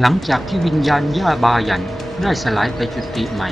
หลังจากที่วิญญาณย่าบายันได้สลายไปจุติใหม่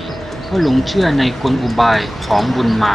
ก็หลงเชื่อในกลอุบายของบุญมา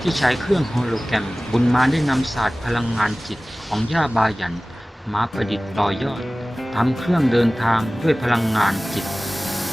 ที่ใช้เครื่องโฮโลแกรม บุญมาได้นำศาสตร์พลังงานจิตของย่าบายันมาประดิษฐ์ต่อยอดทำเครื่องเดินทางด้วยพลังงานจิต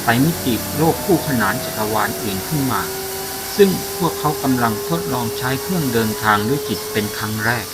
ไปมิติโลกคู่ขนานจักรวาลอื่นขึ้นมา ซึ่งพวกเขากำลังทดลองใช้เครื่องเดินทางด้วยจิตเป็นครั้งแรก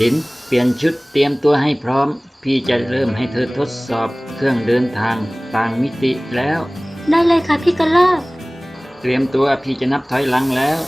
ลินเปลี่ยนชุดเตรียมตัวให้พร้อม พี่จะเริ่มให้เธอทดสอบเครื่องเดินทางต่างมิติแล้ว ได้เลยค่ะพี่กระรอกเตรียมตัวพี่จะนับถอยหลังแล้ว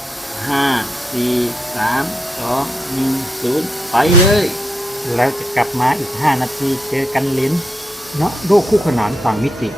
5 4 3 2 1 0 ไปเลย แล้วจะกลับมาอีก 5 นาทีเจอกันลินณโลกคู่ขนานต่างมิติ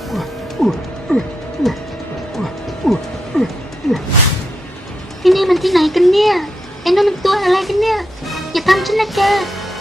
ที่นี่มันที่ไหนกันเนี่ยไอ้นั่นมันตัวอะไรกันเนี่ย อย่าทำฉันนะแก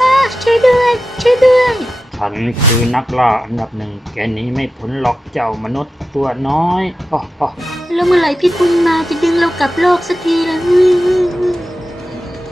อ้าช่วยด้วยช่วยด้วย ฉันคือนักล่าอันดับหนึ่ง แกหนี้ไม่พ้นหรอกเจ้ามนุษย์ตัวน้อยอ้ออ้อแล้วเมื่อไหร่พี่บุญมาจะดึงเรากลับโลกสักทีล่ะอืมอืมอืม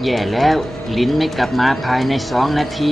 แย่แล้วลิ้นไม่กลับมาภายในสองนาที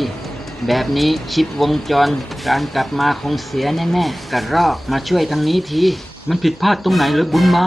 แบบนี้ชิปวงจรการกลับมาคงเสียแน่ๆกระรอกมาช่วยทางนี้ที มันผิดพลาดตรงไหนเหรือบุญมา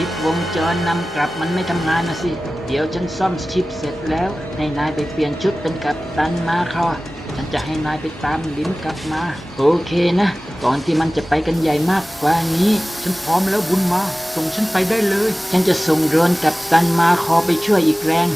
ชิปวงจรนำกลับมันไม่ทำงานนะสิ เดี๋ยวฉันซ่อมชิปเสร็จแล้ว ให้นายไปเปลี่ยนชุดเป็นกัปตันมาค่ะฉันจะให้นายไปตามลิ้นกลับมา โอเคนะ ก่อนที่มันจะไปกันใหญ่มากกว่านี้ ฉันพร้อมแล้วบุญมา ส่งฉันไปได้เลย ฉันจะส่งโดรนกัปตันมาคอไปช่วยอีกแรง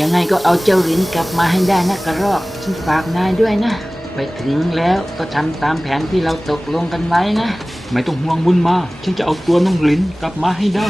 ยังไงก็เอาเจ้าลิ้นกลับมาให้ได้นะกระรอก ฉันฝากนายด้วยนะ ไปถึงแล้วก็ทำตามแผนที่เราตกลงกันไว้นะ ไม่ต้องห่วงบุญมา ฉันจะเอาตัวน้องลินกลับมาให้ได้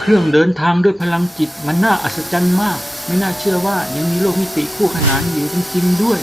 เครื่องเดินทางด้วยพลังจิตมันน่าอัศจรรย์มาก ไม่น่าเชื่อว่ายังมีโลกมิติคู่ขนานอยู่จริงๆด้วย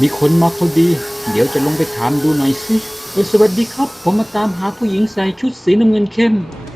มีคนมาพอดี เดี๋ยวจะลงไปถามดูหน่อยสิเออสวัสดีครับ ผมมาตามหาผู้หญิงใส่ชุดสีน้ำเงินเข้ม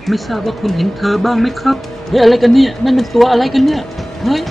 ไม่ทราบว่าคุณเห็นเธอบ้างไหมครับเฮ้ยอะไรกันเนี่ยนั่นเป็นตัวอะไรกันเนี่ยเฮ้ย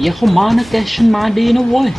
อย่าเข้ามานะแกฉันมาดีนะเว้ย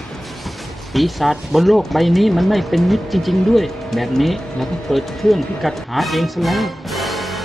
ปีศาจบนโลกใบนี้มันไม่เป็นมิตรจริง ๆ ด้วย แบบนี้เราต้องเปิดเครื่องพิกัดหาเองซะแล้ว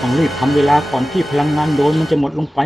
ต้องรีบทำเวลาก่อนที่พลังงานโดนมันจะหมดลงไป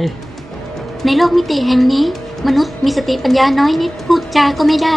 ในโลกมิติแห่งนี้ มนุษย์มีสติปัญญาน้อยนิดพูดจาก็ไม่ได้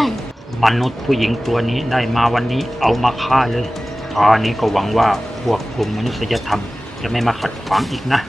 มนุษย์ผู้หญิงตัวนี้ได้มาวันนี้เอามาฆ่าเลยคราวนี้ก็หวังว่าพวกกลุ่มมนุษยธรรม จะไม่มาขัดขวางอีกนะ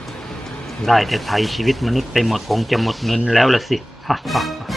ได้แต่ไทยชีวิตมนุษย์ไปหมดคงจะหมดเงินแล้วละสิฮ่าฮ่าฮ่า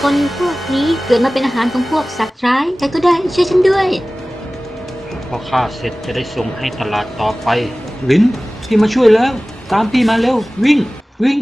คนพวกนี้เกิดมาเป็นอาหารของพวกสัตว์ร้ายใครก็ได้ช่วยฉันด้วย พอฆ่าเสร็จจะได้ส่งให้ตลาดต่อไป ลินพี่มาช่วยแล้ว ตามพี่มาเร็ว วิ่ง วิ่ง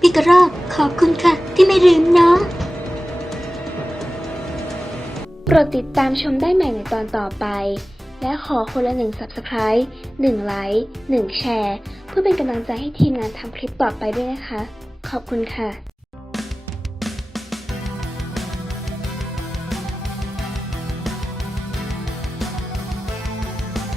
พี่กระรอกขอบคุณค่ะ ที่ไม่ลืมน้องโปรดติดตามชมได้ใหม่ในตอนต่อไป และขอคนละหนึ่ง Subscribe 1ไลค์1แชร์ เพื่อเป็นกำลังใจให้ทีมงานทำคลิปต่อไปด้วยนะคะ ขอบคุณค่ะ